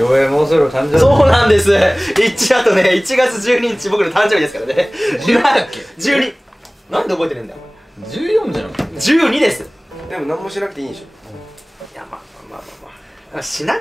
よえもうそろ誕生日。そうなんです。一あとね1月12日僕の誕生日ですからね。12だっけ？12なんで覚えてるんだよ。14じゃなかっ12です。でも何もしなくていいんでしょ。いやまあまあまあまあまあ。しな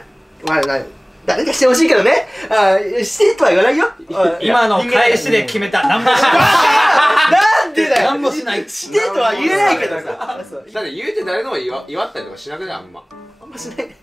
まあな誰かしてほしいけどね。あしてとは言わないよ。あ今の返しで決めた。何もしない。なんでだよ。何もしない。してとは言えないけどさ。だって言うて誰でも祝祝ったりとかしなくない？あんま。あんましない。ね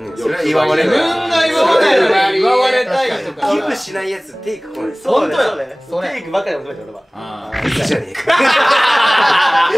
うん。それは祝われる自分が祝われる祝われたいとか。ギブしないやつテイク来ないそうだよ本当よ。そうだよ。テイクばっかり求めてる俺は。あじゃねえか。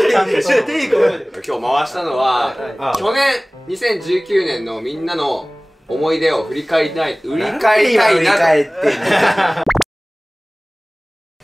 テイクを求めてる今日回したのは、あ去年2019年のみんなの思い出を振り返りたい。振り返りたいなってんの？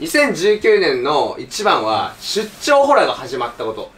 2019年の一番は出張ホラーが始まったこと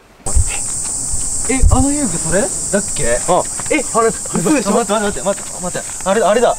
えあの遊具それ？だっけ？あ。えあれ嘘でしょ待って待って待って待ってあれあれだ。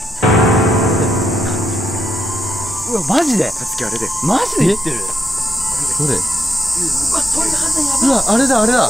うわマジで？つきあれでマジで言ってる。どれ？うわあれだあれだ。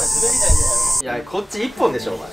いやこっち一本でしょお前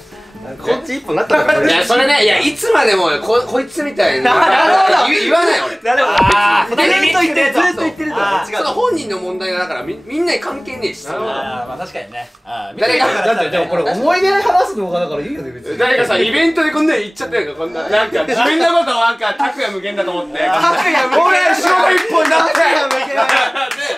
こっち一本なったのかいやそれねいやいつまでもここいつみたいな。なるほど。言言わない俺なるほど。ずーっと言ってるずっと言ってるとその本人の問題だからみみんなに関係ねえし。あーまあ確かにね。あー誰がだってでもこれ思い出話す動画だからいいよね別に。誰かさイベントでこんなの言っちゃったやんかこんななんか 自分のことなんか拓也無限だと思って。拓也無限。俺仕事一本だって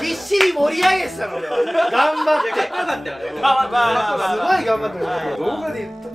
必死に盛り上げてたの俺は頑張ってかったよねまあまあまあまあすごい頑張ってる動画で言った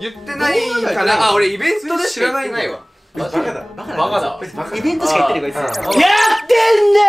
言ってないかなあ俺イベントで知らないわバカだバカバカだバカイベントしか言ってないこいつやってんね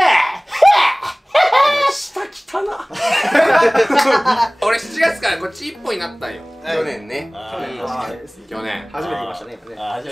下汚な 俺7月からこっち一本になったんよ。去年ね。あー。去年。初めて言いましたね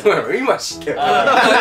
今今知ったよ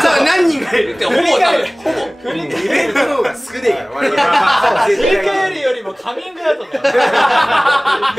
そう何人がいるってほぼ多分ほぼイベントの方が少ねえから振り返るよりもカミングアウトだよ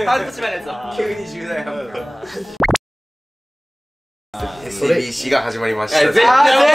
半年前のやつは急に重大発表 SBC が始まりました絶対思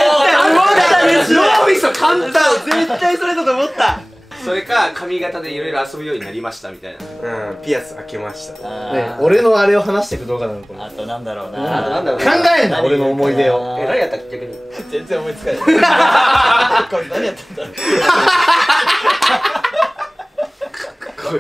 っ た。です脳みそ簡単。絶対それだと思ったそれか髪型でいろいろ遊ぶようになりましたみたいな。うんピアス開けましたね俺のあれを話していく動画なのこれ。あとなんだろうな。なんだろう考えんな俺の思い出を。え何やったっけ逆に？全然思いつかない。これ何やったんだろう。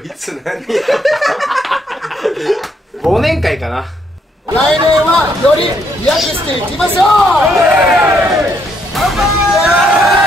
こいつ何や忘年会かな。来年はよりリアクしていきましょう。なん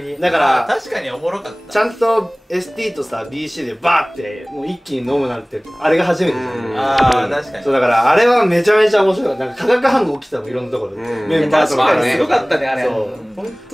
に。だから確かにおもろかった。ちゃんと ST とさ BC でバーってもう一気に飲むなんてあれが初めてじゃん。ああ確かに。そうだからあれはめちゃめちゃ面白い。なんか化学反応起きたもんいろんなところで。うん。メンバーとか確かにすごかったねあれ。そう。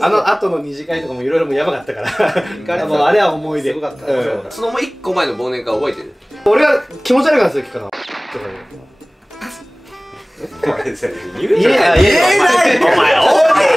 あの後の二次会とかもいろいろもうやばかったから。もうあれは思い出。すごかった。うん。そのもう一個前の忘年会覚えてる？俺が気持ち悪いからするかなとか言言えない言えないお前多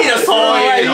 いよそういうの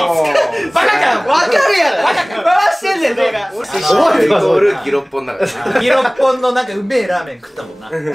バカか分かるやろ回してんねん動画覚えてますイコールギロッポンだからギロッポンのなんかうめえラーメン食ったもんな。あれ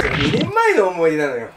2年前の思い出なのよ。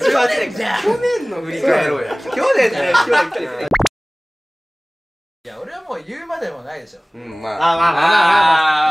18年じゃあ去年の振り返ろうや。去年ね去年去年いや俺はもう言うまでもないでしょ。うんまあ。あまあまあま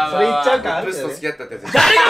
あ。あそれ言っちゃうかあるブスと付き合ったってやつ誰が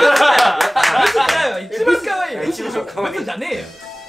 ブスだよ。ブスだよ。一番可愛いよ。一番可愛い。ブスじゃねえよ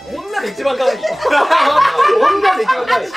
女で一番可愛い。女で一番可愛い。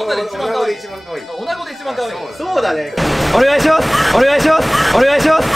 女で一番可愛い。一番可愛い女子で一番可愛いそうだねお願いします。お願いします。お願いします。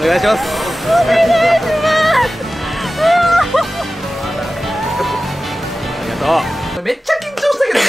お願いします。めっちゃ緊張したけどね。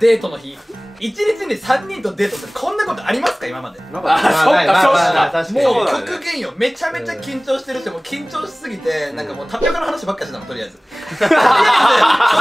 デートの日一日に3人とデートってこんなことありますか？今まで。もあそっかそっか。確かに。う極限よ。めちゃめちゃ緊張してるしもう緊張しすぎてなんかもうタピオカの話ばっかりしてたのとりあえず。と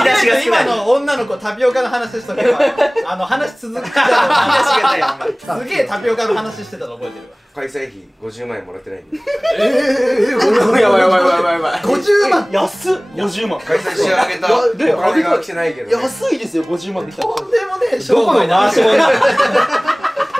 りあえずとりあえず今の女の子タピオカの話しとけばあの話続くからすげえタピオカの話してたの覚えてるわ開催費50万円もらってないやばいやばいやばいやばいやばい。50万。安っ。50万。開催し上げた。お金が来てないけどね。安いですよ50万ってとんでもねえどこの回し物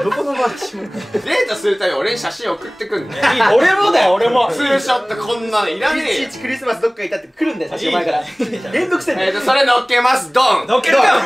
どこの街もデートするた俺に写真送ってくんね。俺もだよ。俺も。ツーショットこんなのいらねいちえよ。いちクリスマスどっかいたって来るんだよ。写真前から。めんどくせえんだよ。えーとそれ乗っけます。ドン。乗っけるか。いや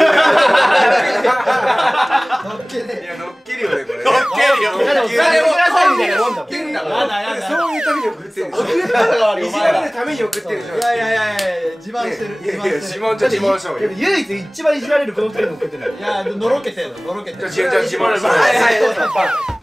乗っけるよねこれ乗っけるよ。いやでも誰もくださいみたいなもんだから。やだやだそういうために送ってるでしょ送ったのが悪いいじられるために送ってるでしょいやいやいやいや自慢してる。いやいや自慢してる。自慢じゃ自慢しいいでも唯一一番いじられるこの二人も送ってないいやのろけてるの。のろけてるじゃあ自慢した方がいいはいはい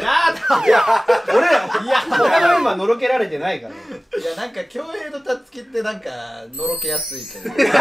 そうだやだ。俺らいや他のメンバーのろけられてないから。いやなんか競泳とたつきってなんかのろけやすいけど。意味が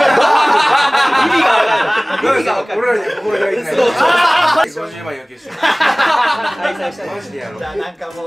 わかるなんか俺らには心開いてない。50万要求して開催したいマジでやろう。じゃあなんかもう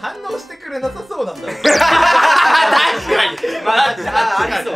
反応してくれなさそうなんだよあありそう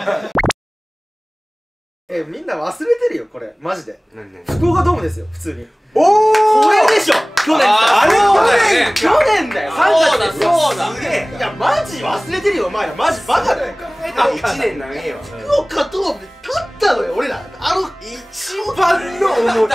えみんな忘れてるよこれ。マジで。福岡ドームですよ普通に。おおこれでしょ去年あれ去ね年去年だよ。3月ですよそうだすげえ。いやマジ忘れてるよお前ら。マジバカだよ。1年長えわ福岡ドームで立ったのよ俺ら。あの一番の思い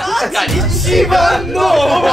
一番の思い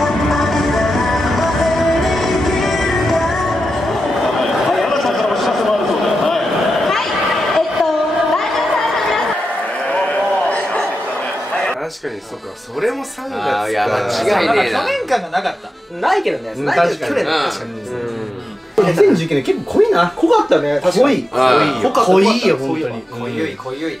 確かにそっか。それも3月あーい。やか間違いねえな。去年間がなかった。ないけどね。ないけど去年うん。確かに。2019年結構濃いな。濃かったね。確かに。濃い。濃かった濃いよそういえば本濃ゆい濃ゆい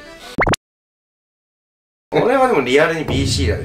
俺はでもリアルに BC だね。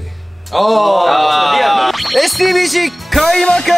あ STBC 開幕。開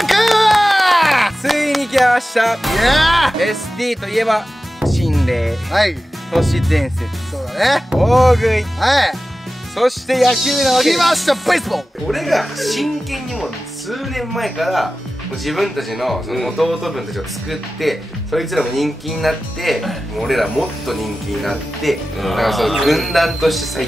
幕！ついに来ました。いや SD といえば心霊。ーはい。都市伝説。そうだね。大食い。はいそして野球なわけ来ましたベースボール。俺が真剣にもう数年前からもう自分たちのその弟分たちを作って、そいつらも人気になってもう俺らもっと人気になってなんかその軍団として最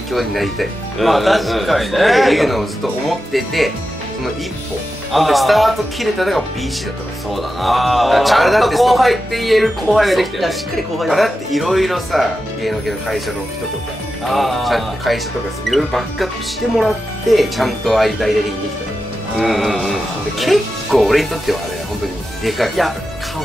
強になりたい。ってまあ確かにね。いうのをずっと思っててその一歩。ほんでスタート切れたのが BC だったからそうだなちゃんと後輩って言える後輩ができたよね。いやしっかり後輩あだだっていろいろさ芸能系の会社の人とかあー。ちゃんと会社とかいろいろバックアップしてもらってちゃんと間間にできたうんうんうん。で結構俺にとってはあれ本当にでかいいやかも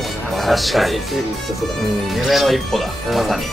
な。確かに。そうだな。夢の一歩だ。まさに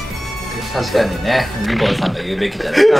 確かにね。リボンさんが言うべきじゃない。ま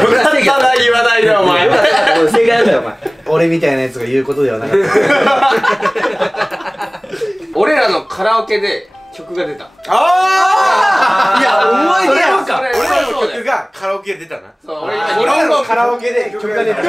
だ言わないでお前。正解だよお前。俺みたいなやつが言うことではなかった。俺らのカラオケで曲が出た。あいや思い出やんそれ俺らのそうだよ曲がカラオケで出たな。そう俺今日本語カラオケで曲が出た。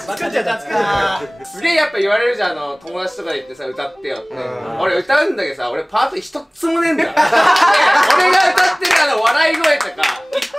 作っちゃった。作っちゃっすげえやっぱ言われるじゃんあの友達とかで言ってさ歌ってよって。うん。俺歌うんだけどさ俺パート一つもねえんだ。よで俺が歌ってるあの笑い声とか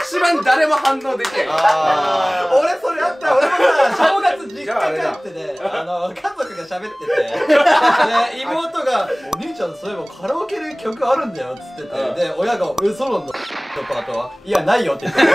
一番誰も反応できない。俺それあった俺もさ正月実家帰ってねあの家族が喋ってて。で妹が「お兄ちゃんそういえばカラオケで曲あるんだよ」っつってて。で親が「えそうなんだ」のパートはいやないよって言って。それ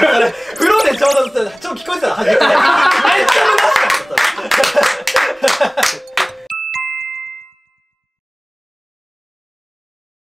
風呂でちょうどちょっと聞こえてたの初めて。めっちゃ虚しかった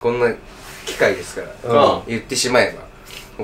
こんな機会ですから。うん言ってしまえば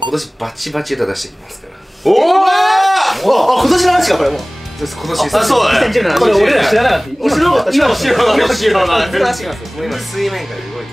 今年バチバチ歌出してきますから。おおたあ今年の話かこれもう。今年あそうだね。2017これ俺ら知らなかった。今今知らなかった。知らない。今水面下で動いて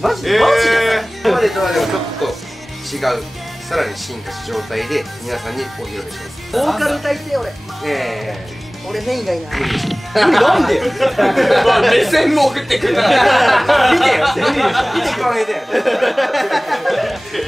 マジで？マジで？今までとはでもちょっと違う。さらに進化した状態で皆さんにお披露目します。ボーカル歌いてえ俺え。俺メインがいない。無理でしょなんで？よ目線も送ってくるな見てよ。一番下手やね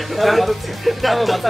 ちゃんとちゃんとフ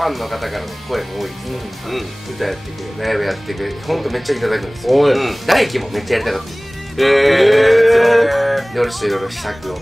ァンの方からの声も多いです、歌やってくれライブやってくれほんとめっちゃいただくんですよ。うん大輝もめっちゃやりたかったえで俺ちょっといろいろ試作を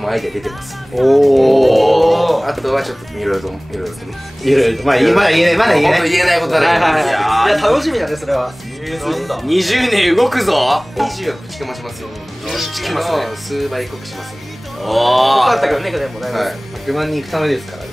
もうアイデア出てます。おあとはちょっといろいろと。いろいろとねいろいろと。まあまだ言えないまだ言えない。本当言えないことはない。はいはいはい。いや楽しみだねそれは。20年動くぞ。20はぶちかましますよ。ぶちかますね。数倍濃くしますんでおよかおったけどねでもだいぶはい。100万人行くためですからね。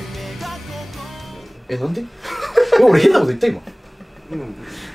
えなんで？え俺変なこと言った今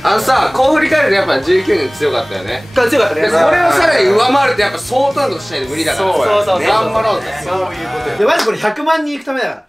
あのさこう振り返るとやっぱ19年強かったよね。強かったね。でそれをさらに上回るとやっぱ相当なことしないと無理だから。そうそうそうそう。頑張ろうぜそう。いうことよでマジこれ100万人いくためだから。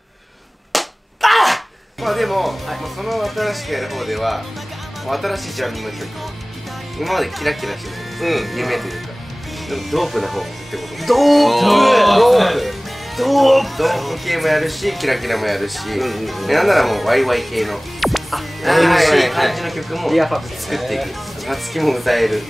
まあでも、もうその新しくやる方ではもう新しいジャンルの曲今までキラキラしてる、うん。夢というか。でもドープな方ってことドープ！ドープ！ドープ。系もやるしキラキラもやるし、んうん。でなんならもうワイワイ系のしい感じの曲もリアファク作っていく。夏希も歌える。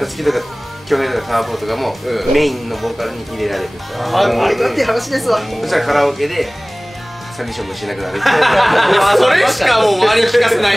夏希とか京平とかタワーポーとかもうん。メインのボーカルに入れられるああれだって話ですわ。そしたらカラオケで寂しい思いしなくなる。それしかもう周りに聞かせない。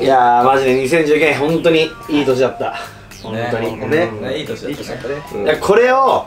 いやーマジで2019年本当にいい年だった。本当に。ね。ね。いい年だったね。いやこれを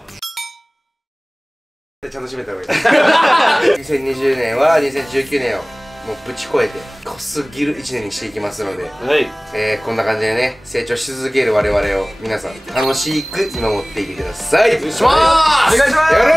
ちゃんと締めた方がいい。2020年は2019年をもうぶち越えて濃すぎる1年にしていきますので、はい。えー、こんな感じでね成長し続ける我々を皆さん楽しく見守っていてください。お願いします。よろ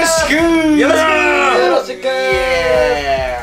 しくよろしくよろしく